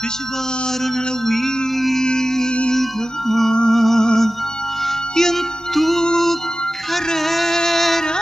te llevaron a la huida y en tu carrera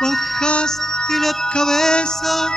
bajaste la cabeza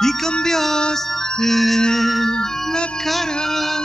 y cambiaste la cara.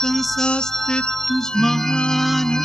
Cansaste tus manos.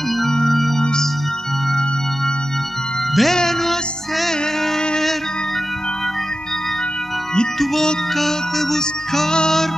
tu boca de buscar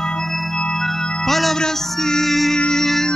palabras sin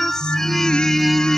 decir.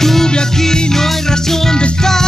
lluvia aquí no hay razón de estar.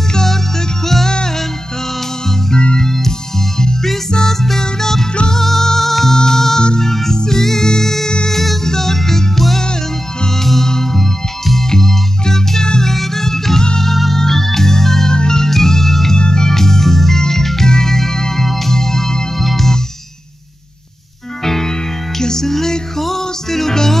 que hacen lejos del hogar.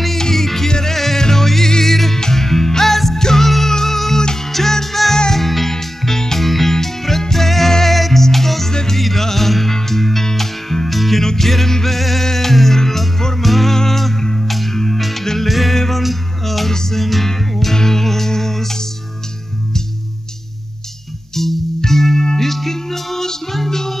es que nos mandó.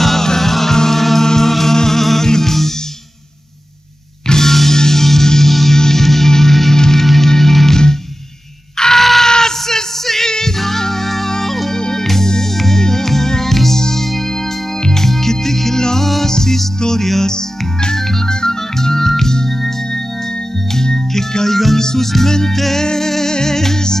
Sus mentes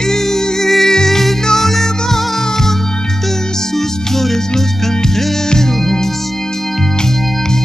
y no levanten sus flores los canteros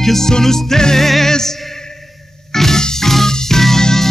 que son ustedes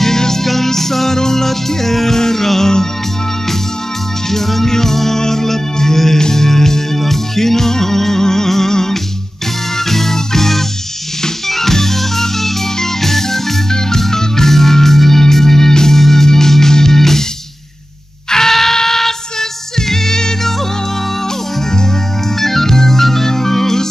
quienes cansaron la tierra de arañar la piel ajena.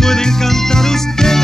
Pueden cantar ustedes.